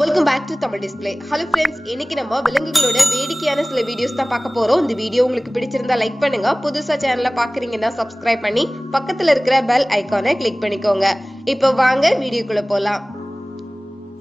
Welcome back to Tamil display hello friends இன்னைக்கு நம்ம விலங்குகளோட வேடிக்கையான சில வீடியோஸ் தான் பார்க்க போறோம். இந்த வீடியோ உங்களுக்கு பிடிச்சிருந்தா லைக் பண்ணுங்க. புதுசா சேனலை பாக்குறீங்கன்னா சப்ஸ்கிரைப் பண்ணி பக்கத்துல இருக்கிற பெல் ஐக்கானை கிளிக் பண்ணிக்கோங்க. இப்போ வாங்க வீடியோக்குள்ள போலாம்.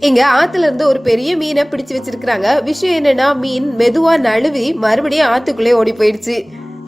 இங்க ஆத்துல இருந்து ஒரு பெரிய மீனை பிடிச்சு வச்சிருக்காங்க விஷயம் என்னன்னா மீன் மெதுவா நழுவி மறுபடியும் ஆத்துக்குள்ளே ஓடி போயிடுச்சு.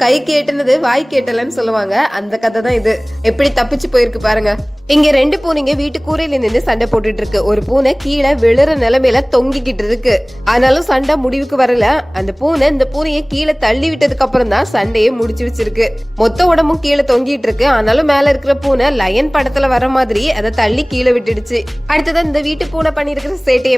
கை கேட்டுனது வாய் கேட்டலன்னு சொல்லுவாங்க. அந்த கதை தான் இது. எப்படி தப்பிச்சு போயிருக்கு பாருங்க. இங்க ரெண்டு பூனைங்க வீட்டு கூரையில நின்று சண்டை போட்டுட்டு இருக்கு ஒரு பூனை கீழே விழுற நிலைமையில தொங்கிக்கிட்டு இருக்கு. ஆனாலும் சண்டை முடிவுக்கு வரல. அந்த பூனை இந்த பூனையை கீழே தள்ளி விட்டதுக்கு அப்புறம் தான் சண்டையை முடிச்சு வச்சிருக்கு. மொத்த உடம்பும் கீழே தொங்கிட்டு இருக்கு. ஆனாலும் மேல இருக்கிற பூனை லயன் படத்துல வர மாதிரி அதை தள்ளி கீழே விட்டுடுச்சு. அடுத்தது இந்த வீட்டு பூனை பண்ணிருக்கிற சேட்டையை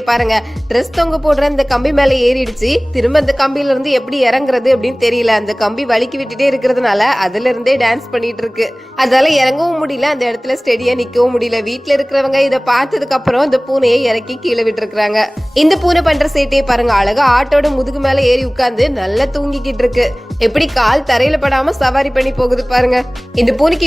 பாருங்க. ட்ரெஸ் தொங்க போடுற அந்த கம்பி மேல ஏறிடுச்சு. திரும்ப அந்த கம்பியில இருந்து எப்படி இறங்குறது அப்படின்னு தெரியல. அந்த கம்பி வலிக்கி விட்டுட்டே இருக்கிறதுனால அதுல இருந்தே டான்ஸ் பண்ணிட்டு இருக்கு அதால இறங்கவும் முடியல அந்த இடத்துல ஸ்டெடியா நிக்கவும் முடியல. வீட்ல இருக்கிறவங்க இதை பார்த்ததுக்கு அப்புறம் இந்த பூனையை இறக்கி கீழே விட்டுருக்காங்க இந்த பூனை பண்ற சேட்டையை பாருங்க அழகா ஆட்டோட முதுகு மேல ஏறி உட்கார்ந்து நல்லா தூங்கிக்கிட்டு இருக்கு. எப்படி கால் தரையில படாம சவாரி பண்ணி போகுது பாருங்க. இந்த பூனைக்கு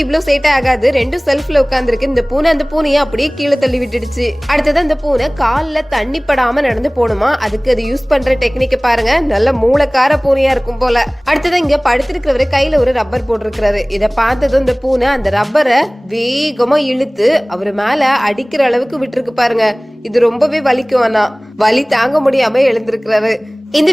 இவ்வளவு சேட்டை ஆகாது. ரெண்டும் செல்ஃப்ல உட்காந்துருக்கு இந்த பூனை அந்த பூனையை அப்படியே கீழே தள்ளி விட்டுடுச்சு அடுத்தது அந்த பூனை காலில் தண்ணி படாம நடந்து போகணுமா அதுக்கு அது யூஸ் பண்ற டெக்னிக்கை பாருங்க. நல்ல மூளைக்கார பூனையா இருக்கும் போல. அடுத்தது இங்க படுத்திருக்கிறவரு கையில ஒரு ரப்பர் போட்டிருக்கிறாரு. இதை பார்த்ததும் இந்த பூனை அந்த ரப்பரை வேகமா இழுத்து அவர் மேல அடிக்கிற அளவுக்கு விட்டுருக்கு பாருங்க. இது ரொம்பவே வலிக்கும் ஆனா வலி தாங்க முடியாம எழுந்திருக்கிறாரு. இந்த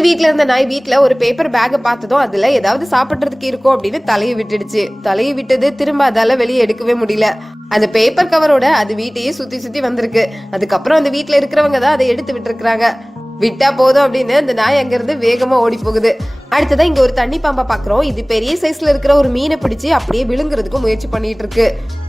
வீட்ல இருந்த நாய் வீட்ல ஒரு பேப்பர் பேக்கை பார்த்ததும் அதுல ஏதாவது சாப்பிடுறதுக்கு இருக்கும் அப்படின்னு தலையை விட்டுடுச்சு. தலையை விட்டது திரும்ப அதால வெளியே எடுக்கவே முடியல. அந்த பேப்பர் கவரோட அது வீட்டையே சுத்தி சுத்தி வந்திருக்கு. அதுக்கப்புறம் அந்த வீட்ல இருக்கிறவங்க தான் அதை எடுத்து விட்டுருக்காங்க விட்டா போதும் அப்படின்னு அந்த நாய் அங்கிருந்து வேகமா ஓடி போகுது. அடுத்ததா இங்க ஒரு தண்ணி பாம்பா பாக்குறோம். இது பெரிய சைஸ்ல இருக்கிற ஒரு மீனை பிடிச்சு அப்படியே விழுங்குறதுக்கு முயற்சி பண்ணிட்டு இருக்கு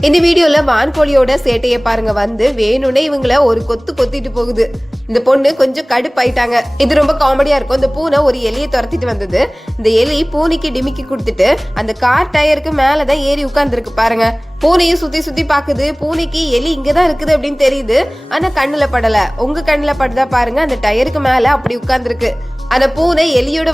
இந்த வீடியோல வான்கோழியோட சேட்டையை பாருங்க. வந்து வேணும்னே இவங்கள ஒரு கொத்து கொத்திட்டு போகுது. இந்த பொண்ணு கொஞ்சம் கடுப்பாயிட்டாங்க. இது ரொம்ப காமெடியா இருக்கும். இந்த பூனை ஒரு எலியை துரத்திட்டு வந்தது. இந்த எலி பூனைக்கு டிமிக்கி கொடுத்துட்டு அந்த கார் டயருக்கு மேலதான் ஏறி உட்கார்ந்துருக்கு பாருங்க. பூனையும் சுத்தி சுத்தி பாக்குது. பூனைக்கு எலி இங்கதான் இருக்குது அப்படின்னு தெரியுது. ஆனா கண்ணுல படல. உங்க கண்ணுல படுதா பாருங்க. அந்த டயருக்கு மேல அப்படி உட்கார்ந்துருக்கு. அந்த பூனை எலியோட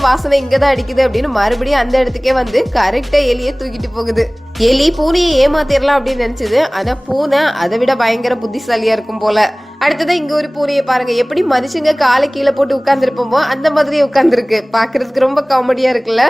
வாசனை இங்கதான் அடிக்குது அப்படின்னு மறுபடியும் அந்த இடத்துக்கே வந்து கரெக்டா எலியை தூக்கிட்டு போகுது. எலி பூனையை ஏமாத்திரலாம் அப்படின்னு நினைச்சது. ஆனா பூனை அதை விட பயங்கர புத்திசாலியா இருக்கும் போல. அடுத்ததான் இங்க ஒரு பூனையை பாருங்க. எப்படி மனுஷங்க காலை கீழே போட்டு உட்கார்ந்துருப்போமோ அந்த மாதிரியே உட்கார்ந்துருக்கு. பாக்குறதுக்கு ரொம்ப காமெடியா இருக்குல்ல?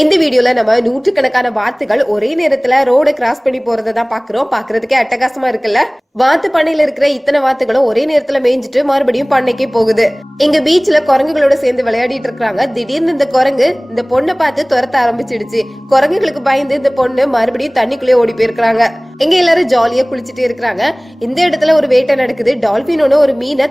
இந்த வீடியோல நம்ம நூற்றுக்கணக்கான வாத்துகள் ஒரே நேரத்துல ரோட கிராஸ் பண்ணி போறதை தான் பாக்குறோம். பாக்குறதுக்கே அட்டகாசமா இருக்குல்ல? வாத்து பண்ணையில இருக்கிற இத்தனை வாத்துகளும் ஒரே நேரத்துல மேய்ஞ்சிட்டு மறுபடியும் பண்ணைக்கே போகுது. இங்க பீச்ல குரங்குகளோட சேர்ந்து விளையாடிட்டு இருக்காங்க திடீர்னு இந்த குரங்கு இந்த பொண்ணை பார்த்து துரத்த ஆரம்பிச்சிடுச்சு. குரங்குகளுக்கு பயந்து இந்த பொண்ணு மறுபடியும் தண்ணிக்குள்ளேயே ஓடி போயிருக்காங்க எங்க எல்லாரும் ஜாலியா குளிச்சுட்டே இருக்கிறாங்க. இந்த இடத்துல ஒரு வேட்டை நடக்குது. டால்பின் ஒன்று ஒரு மீனை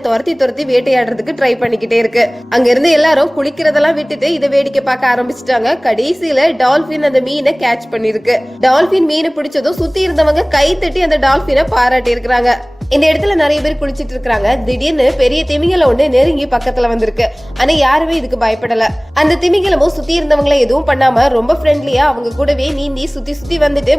துரத்தி துரத்தி வேட்டையாடுறதுக்கு ட்ரை பண்ணிக்கிட்டே இருக்கு. அங்க இருந்து எல்லாரும் குளிக்கிறதெல்லாம் விட்டுட்டு இதை வேடிக்கை பார்க்க ஆரம்பிச்சிட்டாங்க. கடைசியில டால்பின் அந்த மீனை கேட்ச் பண்ணிருக்கு. டால்பின் மீனை பிடிச்சதும் சுத்தி இருந்தவங்க கை தட்டி அந்த டால்பினை பாராட்டி இருக்கிறாங்க இந்த இடத்துல நிறைய பேர் குளிச்சிட்டு இருக்காங்க திடீர்னு பெரிய திமிங்கலம் ஒண்ணு நெருங்கி பக்கத்துல வந்திருக்கு. ஆனா யாருமே இதுக்கு பயப்படல. அந்த திமிங்கலமும் சுத்தி இருந்தவங்கள எதுவும் பண்ணாம ரொம்ப ஃப்ரெண்ட்லியா அவங்க கூடவே நீந்தி சுத்தி சுத்தி வந்துட்டு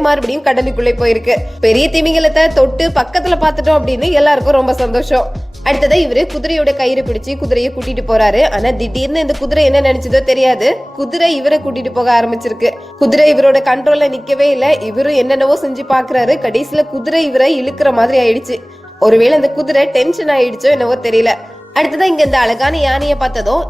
மறுபடியும் கடலுக்குள்ளே போயிருக்கு. பெரிய திமிங்கலத்தை தொட்டு பக்கத்துல பார்த்துட்டோம் அப்படின்னு எல்லாருக்கும் ரொம்ப சந்தோஷம். அடுத்ததா இவரு குதிரையோட கயிறு பிடிச்சு குதிரையை கூட்டிட்டு போறாரு. ஆனா திடீர்னு இந்த குதிரை என்ன நினைச்சதோ தெரியாது. குதிரை இவரை கூட்டிட்டு போக ஆரம்பிச்சிருக்கு. குதிரை இவரோட கண்ட்ரோல்ல நிக்கவே இல்ல. இவரும் என்னென்னவோ செஞ்சு பாக்குறாரு கடைசியில குதிரை இவரை இழுக்கிற மாதிரி ஆயிடுச்சு. ஒருவேளை அந்த குதிரை டென்ஷன் ஆயிடுச்சோ என்னவோ தெரியல. அடுத்ததான் இங்க இந்த அழகான யானையை பார்த்ததும்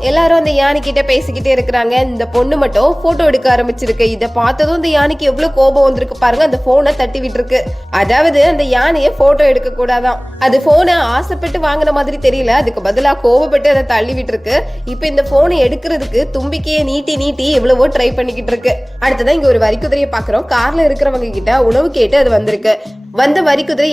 எல்லாரும் அந்த யானை கிட்ட பேசிக்கிட்டே இருக்கிறாங்க. இந்த பொண்ணு மட்டும் போட்டோ எடுக்க ஆரம்பிச்சிருக்கு. இதை பார்த்ததும் இந்த யானைக்கு எவ்வளவு கோபம் வந்திருக்கு பாருங்க. அந்த போனை தட்டி விட்டுருக்கு. அதாவது அந்த யானையை போட்டோ எடுக்க கூடாதான். அது போனை ஆசைப்பட்டு வாங்கின மாதிரி தெரியல. அதுக்கு பதிலா கோபப்பட்டு அதை தள்ளி விட்டுருக்கு. இப்ப இந்த போனை எடுக்கிறதுக்கு தும்பிக்கையை நீட்டி நீட்டி எவ்வளவோ ட்ரை பண்ணிக்கிட்டு இருக்கு. அடுத்ததான் இங்க ஒரு வரிக்குதிரையை பாக்குறோம் கார்ல இருக்கிறவங்க கிட்ட உணவு கேட்டு அது வந்திருக்கு. வந்த வரி குதிரை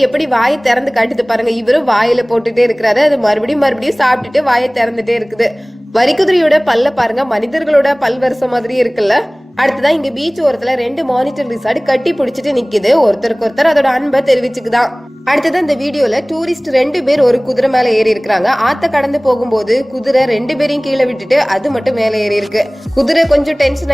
எப்படி வாயை திறந்து காட்டுது பாருங்க. இவரும் வாயில போட்டுட்டே இருக்கிறாரு. அது மறுபடியும் மறுபடியும் சாப்பிட்டுட்டு வாயை திறந்துட்டே இருக்குது. வரிக்குதிரையோட பல்ல பாருங்க. மனிதர்களோட பல் வரிசை மாதிரி இருக்குல்ல. அடுத்ததான் இங்க பீச் ஓரத்துல ரெண்டு மானிட்டர் ரிசார்ட் கட்டி பிடிச்சிட்டு நிக்குது. ஒருத்தருக்கு ஒருத்தர் அதோட அன்பை தெரிவிச்சுக்குதான். அடுத்தது இந்த வீடியோல டூரிஸ்ட் ரெண்டு பேர் ஒரு குதிரை மேல ஏறி இருக்கிறாங்க. ஆத்த கடந்து போகும்போது குதிரை ரெண்டு பேரையும் கீழே விட்டுட்டு அது மட்டும் மேல ஏறி இருக்கு. குதிரை கொஞ்சம் டென்ஷன்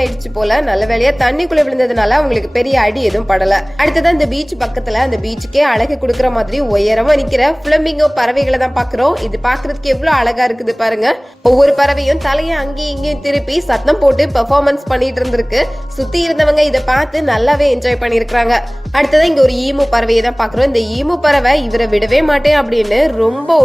ஆயிடுச்சு போல நல்ல வேலையா தண்ணிக்குள்ள விழுந்ததுனால அவங்களுக்கு பெரிய அடி எதுவும் படல. அடுத்தது இந்த பீச் பக்கத்துல அந்த பீச்சுக்கே அழகு கொடுக்குற மாதிரி உயரமா நிக்கிற பிளம்பிங்கோ பறவைகளை தான் பாக்குறோம். இது பாக்குறதுக்கு எவ்வளவு அழகா இருக்குது பாருங்க. ஒவ்வொரு பறவையும் தலையை அங்கேயும் இங்கேயும் திருப்பி சத்தம் போட்டு பெர்ஃபார்மன்ஸ் பண்ணிட்டு இருந்திருக்கு. சுத்தி இருந்தவங்க இதை பார்த்து நல்லாவே என்ஜாய் பண்ணிருக்காங்க அடுத்ததான் இங்க ஒரு ஈமு பறவையை தான் பாக்குறோம் இந்த ஈமு பறவை இவரை விடவே மாட்டேன் அப்படின்னு ரொம்ப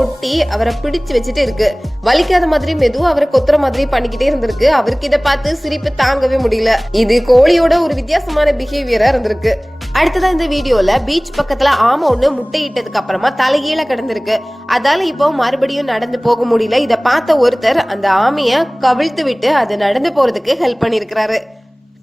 ஒட்டி அவரை பிடிச்சு வச்சுட்டு இருக்கு. வலிக்காத மாதிரி மெதுவும் அவரை கொத்துற மாதிரி பண்ணிக்கிட்டே இருந்திருக்கு. அவருக்கு இதை பார்த்து சிரிப்பு தாங்கவே முடியல. இது கோழியோட ஒரு வித்தியாசமான பிஹேவியரா இருந்திருக்கு. அடுத்ததான் இந்த வீடியோல பீச் பக்கத்துல ஆமை ஒண்ணு முட்டையிட்டதுக்கு அப்புறமா தலைகீழ கிடந்திருக்கு. அதால இப்போ மறுபடியும் நடந்து போக முடியல. இத பார்த்த ஒருத்தர் அந்த ஆமைய கவிழ்த்து விட்டு அது நடந்து போறதுக்கு ஹெல்ப் பண்ணிருக்கிறாரு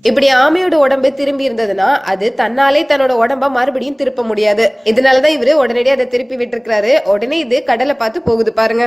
இப்படி ஆமையோட உடம்பு திரும்பி இருந்ததுன்னா அது தன்னாலே தன்னோட உடம்ப மறுபடியும் திருப்ப முடியாது. இதனாலதான் இவரு உடனடியே அதை திருப்பி விட்டுருக்காரு உடனே இது கடலை பார்த்து போகுது பாருங்க.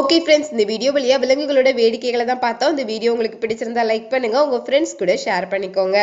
ஓகே ஃப்ரெண்ட்ஸ் இந்த வீடியோ வழியா விலங்குகளோட வேடிக்கைகளை தான் பார்த்தோம். இந்த வீடியோ உங்களுக்கு பிடிச்சிருந்தா லைக் பண்ணுங்க. உங்க ஃப்ரெண்ட்ஸ் கூட ஷேர் பண்ணிக்கோங்க.